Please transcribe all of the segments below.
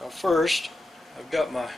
Now first, I've got my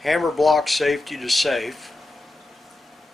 hammer block safety to safe,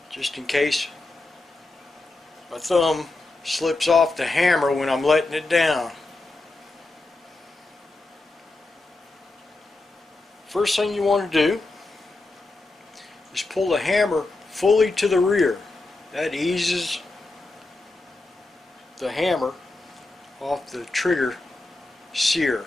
just in case my thumb slips off the hammer when I'm letting it down. First thing you want to do is pull the hammer fully to the rear. That eases the hammer off the trigger sear.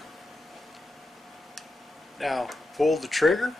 Now pull the trigger,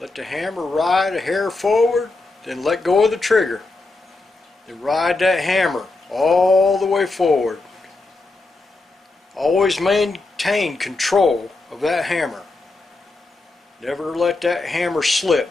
let the hammer ride a hair forward, then let go of the trigger. Then ride that hammer all the way forward. Always maintain control of that hammer. Never let that hammer slip.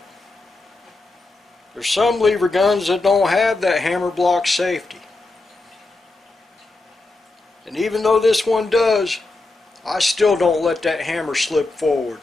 There's some lever guns that don't have that hammer block safety. And even though this one does, I still don't let that hammer slip forward.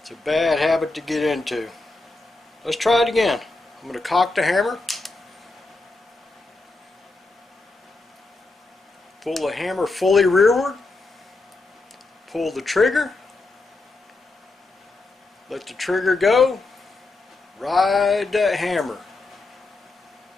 It's a bad habit to get into. Let's try it again. I'm going to cock the hammer. Pull the hammer fully rearward. Pull the trigger. Let the trigger go. Ride that hammer.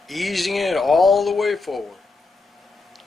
Easing it all the way forward.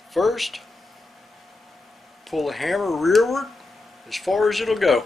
First, pull the hammer rearward as far as it'll go.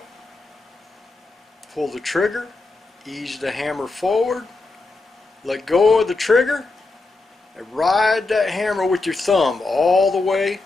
Pull the trigger, ease the hammer forward, let go of the trigger, and ride that hammer with your thumb all the way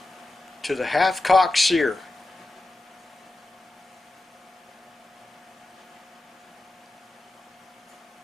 to the half cock sear.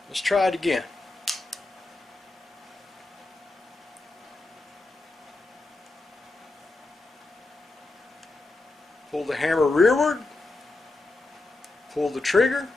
Let's try it again. Pull the hammer rearward, pull the trigger,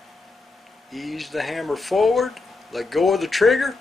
ease the hammer forward, let go of the trigger,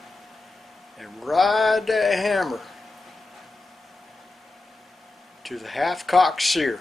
and ride that hammer to the half cock sear.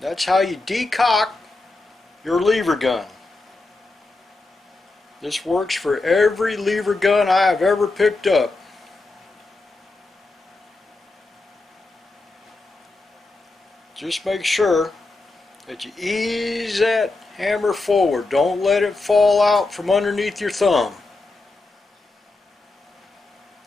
That's how you decock your lever gun. This works for every lever gun I have ever picked up. Just make sure that you ease that hammer forward. Don't let it fall out from underneath your thumb.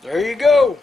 There you go.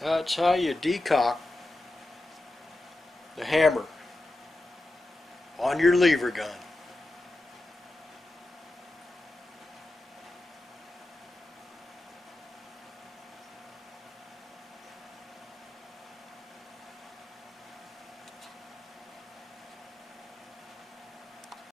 That's how you decock the hammer on your lever gun.